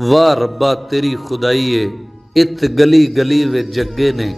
ਵਾਹ ਰੱਬਾ, ਤੇਰੀ ਖੁਦਾਈ ਏ ਇਤ ਗਲੀ ਗਲੀ ਵਿੱਚ ਜੱਗੇ ਨੇ,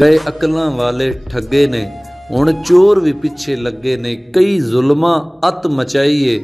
ਗਏ ਅਕਲਾਂ ਵਾਲੇ ਠੱਗੇ ਨੇ, ਹੁਣ ਚੋਰ ਵੀ ਪਿੱਛੇ ਲੱਗੇ ਨੇ, ਕਈ ਜ਼ੁਲਮਾਂ ਅਤ ਮਚਾਈਏ,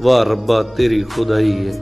ਵਾਹ ਰੱਬਾ, ਤੇਰੀ ਖੁਦਾਈ ਏ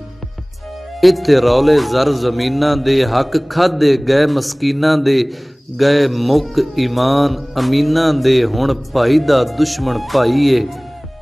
ਇੱਥੇ ਰੌਲੇ ਜ਼ਰ ਜ਼ਮੀਨਾਂ ਦੇ, ਹੱਕ ਖਾਦੇ ਗਏ ਮਸਕੀਨਾਂ ਦੇ, ਗਏ ਮੁੱਕ ਈਮਾਨ ਅਮੀਨਾਂ ਦੇ, ਹੁਣ ਭਾਈ ਦਾ ਦੁਸ਼ਮਣ ਭਾਈਏ,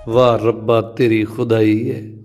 ਵਾਹ ਰੱਬਾ, ਤੇਰੀ ਖੁਦਾਈ ਏ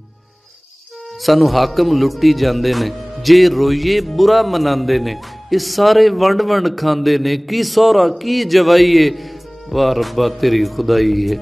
ਸਾਨੂੰ ਹਾਕਮ ਲੁੱਟੀ ਜਾਂਦੇ ਨੇ, ਜੇ ਰੋਈਏ ਬੁਰਾ ਮਨਾਉਂਦੇ ਨੇ, ਇਹ ਸਾਰੇ ਵੰਡ ਵੰਡ ਖਾਂਦੇ ਨੇ, ਕੀ ਸੋਹਰਾ, ਕੀ ਜਵਾਈਏ? ਵਾਹ ਰੱਬਾ, ਤੇਰੀ ਖੁਦਾਈ ਏ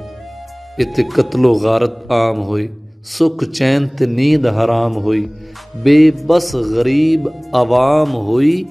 ਇੱਥੇ ਕਤਲੋ ਗਾਰਤ ਆਮ ਹੋਈ, ਸੁਖ ਚੈਨ ਤੇ ਨੀਂਦ ਹਰਾਮ ਹੋਈ, ਬੇਬਸ ਗਰੀਬ ਆਵਾਮ ਹੋਈ,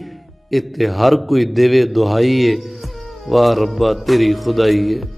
ਇੱਥੇ ਹਰ ਕੋਈ ਦੇਵੇ ਦੁਹਾਈਏ। ਏ ਵਾਹ ਰੱਬਾ, ਤੇਰੀ ਖੁਦਾਈ ਹੈ।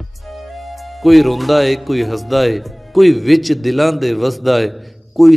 ਕੋਈ ਰੋਂਦਾ ਏ, ਕੋਈ ਹੱਸਦਾ ਏ, ਕੋਈ ਵਿੱਚ ਦਿਲਾਂ ਦੇ ਵਸਦਾ ਏ, ਕੋਈ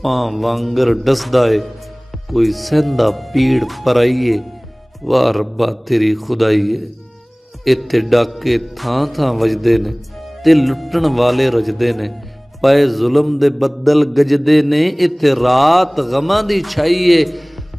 ਸੱਪਾਂ ਵਾਂਗਰ ਡਸਦਾ ਏ। ਕੋਈ ਸਹਿੰਦਾ ਪੀੜ ਪਰਾਈਏ, ਵਾਹ ਰੱਬਾ ਤੇਰੀ ਖੁਦਾਈ ਏ। ਇੱਥੇ ਡਾਕੇ ਥਾਂ ਥਾਂ ਵੱਜਦੇ ਨੇ, ਤੇ ਲੁੱਟਣ ਵਾਲੇ ਰਜਦੇ ਨੇ। ਪਏ ਜ਼ੁਲਮ ਦੇ ਬੱਦਲ ਗਜਦੇ ਨੇ, ਇੱਥੇ ਰਾਤ ਗਮਾਂ ਦੀ ਛਾਈ ਏ।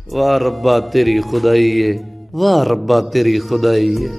ਵਾਹ ਰੱਬਾ ਤੇਰੀ ਖੁਦਾਈ ਏ, ਵਾਹ ਰੱਬਾ ਤੇਰੀ ਖੁਦਾਈ ਏ।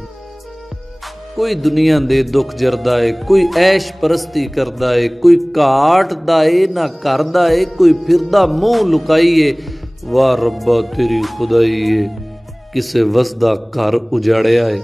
ਕੋਈ ਦੁਨੀਆ ਦੇ ਦੁੱਖ ਜਰਦਾ ਏ ਕੋਈ ਐਸ਼ ਪਰਸਤੀ ਕਰਦਾ ਏ ਕੋਈ ਘਾਟ ਦਾ ਏ ਨਾ ਕਰਦਾ ਏ ਕੋਈ ਫਿਰਦਾ ਮੂੰਹ ਲੁਕਾਈਏ। ਵਾਹ ਰੱਬਾ ਤੇਰੀ ਖੁਦਾਈ ਏ ਕਿਸੇ ਵਸਦਾ ਘਰ ਉਜਾੜਿਆ ਏ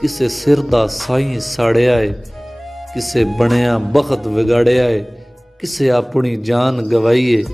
ਕਿਸੇ ਸਿਰ ਦਾ ਸਾਈਂ ਸਾੜਿਆ ਏ ਕਿਸੇ ਬਣਿਆ ਬਖਤ ਵਿਗਾੜਿਆ ਏ ਕਿਸੇ ਆਪਣੀ ਜਾਨ ਗਵਾਈਏ।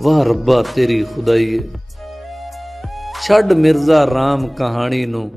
ਵਾਹ ਰੱਬਾ ਤੇਰੀ ਖੁਦਾਈ ਏ ਛੱਡ ਮਿਰਜ਼ਾ ਰਾਮ ਕਹਾਣੀ ਨੂੰ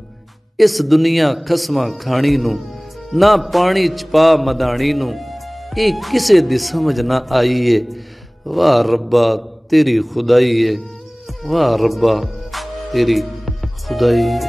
ਇਸ ਦੁਨੀਆ ਖਸਮਾ ਖਾਣੀ ਨੂੰ, ਨਾ ਪਾਣੀ ਚ ਪਾ ਮਦਾਣੀ ਨੂੰ, ਇਹ ਕਿਸੇ ਦੀ ਸਮਝ ਨਾ ਆਈ ਏ ਵਾਹ ਰੱਬਾ, ਤੇਰੀ ਖੁਦਾਈ ਏ। ਵਾਹ ਰੱਬਾ, ਤੇਰੀ ਖੁਦਾਈ ਏ।